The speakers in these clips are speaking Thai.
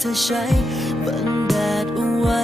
เธอใช้บังแดดเอาไว้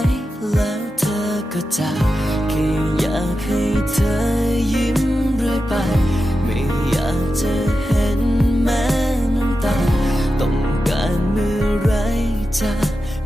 แล้วเธอก็จากแค่อยากให้เธอยิ้มเรื่อยไป ไม่อยากจะเห็นแม้น้ำตา ต้องการเมื่อไรจะ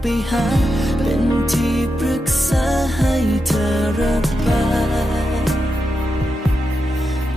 ไปหา เป็นที่ปรึกษาให้เธอรับไป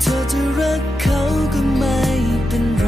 เธอจะรักเขาก็ไม่เป็นไร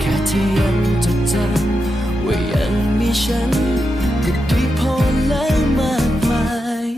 แค่ที่ยังจดจำ ว่ายังมีฉันก็ดีพอแล้วมากมาย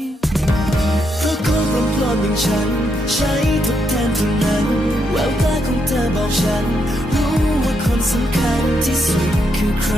เพราะคนปลอมปลอมอย่างฉัน ใช้ทดแทนเท่านั้น แววตาของเธอบอกฉัน รู้ว่าคนสำคัญที่สุดคือใคร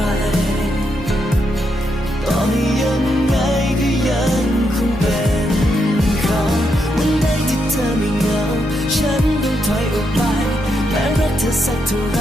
ต่อให้ยังไงก็ยังคงเป็นเขาวันไหนที่เธอไม่เหงา ฉันต้องถอยออกไปแม้รักเธอสักเท่าไร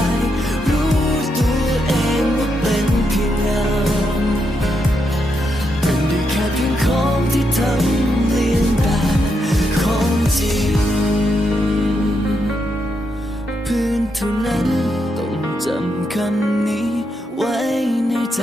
ใจ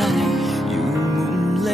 อยู่มุมเ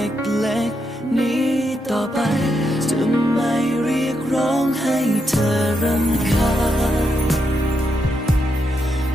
ล็กๆ นี้ต่อไป จะไม่เรียกร้องให้เธอรำคาญ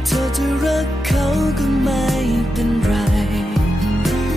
เธอจะรักเขาก็ไม่เป็นไร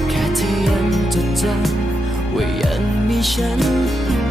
แค่ที่ยังจดจำว่ายังมีฉัน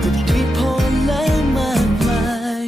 ก็ดีพอแล้วมากมาย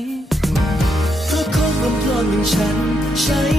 เพราะคนปลอมปลอมๆอย่างฉันใช้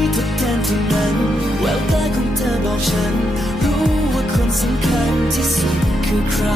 คือใคร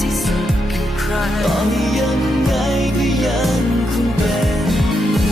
ที่สุดคือใครตอนนี้ยังไงก็ยังคงเป็น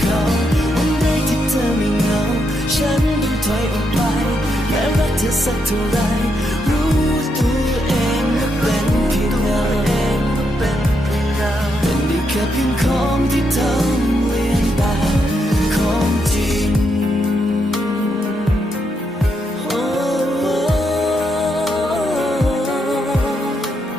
เขาวันใดที่เธอไม่เหงา ฉันต้องถอยออกไปแม้รักเธอสักเท่าไร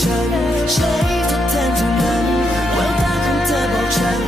ฉัน ใช้ทดแทนเท่านั้นแววตาของเธอบอกฉัน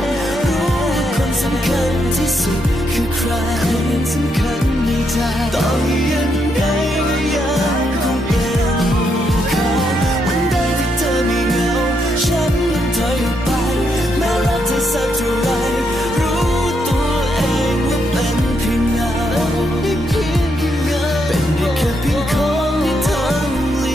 รู้ว่าคนสำคัญที่สุดคือใครคนสำคัญในใจต่อให้ยังไงก็ยัง